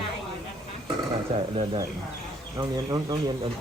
ได้อยู่นะคะใช่ใช่ได้ได้น้องเรียนน้องน้องเรียนอัน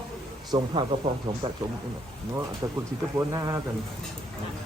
ส่งภาพก็พองผมกับผมเนาะแต่คุณสิงคโปร์หน้ากัน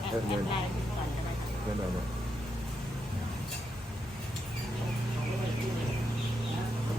แอดแอดไลน์ขึ้นก่อนก็ได้ค่ะได้ได้ได้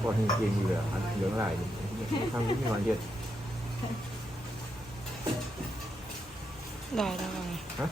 พอเห็นเกงเลืออันเหลืองลายทางนี้มีวันเย็ดได้แล้วครับฮะ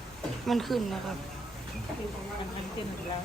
มันขึ้นนะครับมันมันขึ้นแล้ว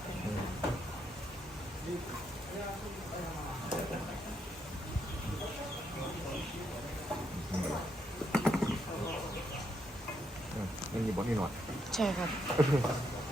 มันมีบทนี่หน่อยใช่ครับ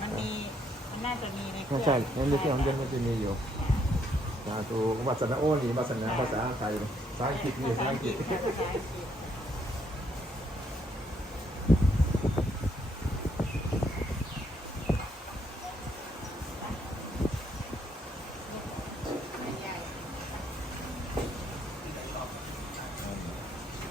มันมี มันน่าจะมีในเคใช่รื่องใช่ในที่ของเย็นมันจะมีอยู่สาธุวาสนาโอ้นี่วาสนาภาษาไทยภาษาอังกฤษนี่ภาษาอังกฤษ ภาษาอังกฤษ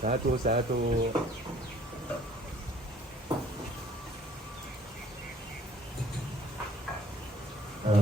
สาธุสาธุ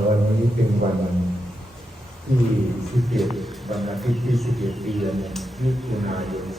วันนี้เป็นวันที่11วันอาทิตย์ที่11เดือนมิถุนายน2566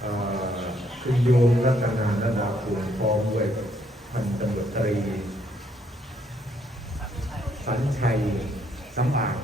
เอ่อคุณโยมรัตนานดาคุณพร้อมด้วยพันตำรวจตรีสัญชัย สำอาง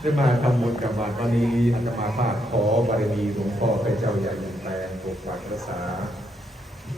ได้มาทำบุญกับมาตอนนี้อาตมาภาพขอบารมีหลวงพ่อพระเจ้าใหญ่ยงแปลงปกปักรักษา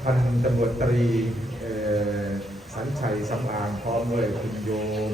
พันตำรวจตรีสัญชัยสำอางพร้อมด้วยคุณโยม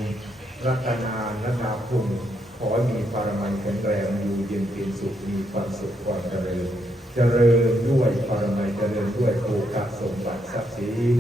รัตนานรัตนาภูมิขอมีปรมัยแข็งแรงอยู่เย็นเป็นสุขมีความสุขความเจริญ เจริญด้วยปรมัยเจริญด้วยโอกาสสมบัติทรัพย์สิน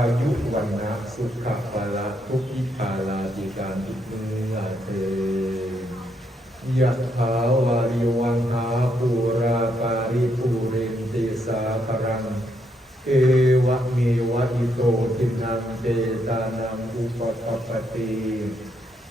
อายุวันนะสุขภาละทุกิภาลาติการทุกเมื่อเทยะถาวาริวังหาปูราปาริปูเรนติสาคารัง เอวะเมวะอิโตทินังเดตานังอุปปปติ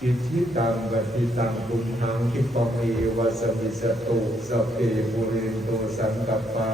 อิทิตังกติตังตุมหังคิปะเมวะสมิสตุสเพปุเรนโตสังกปปา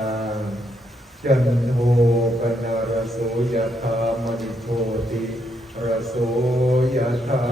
จันโทปนารโสยธามณิโชติรโสยธา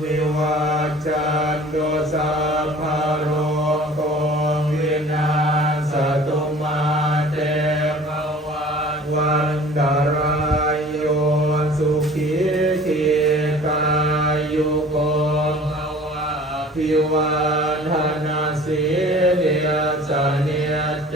วิวาจันโดสาภาโรโควินาสตุมาเตภวัวันดารายโยสุขีทีกายุโกภวะพิวันธนาสี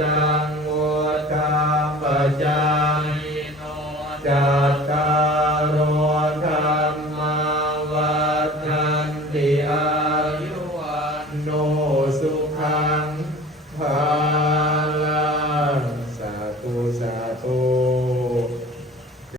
จังวุฒาปจัยโนจัตตารโอธรรมวัฏันติอายุวันโนสุขังภา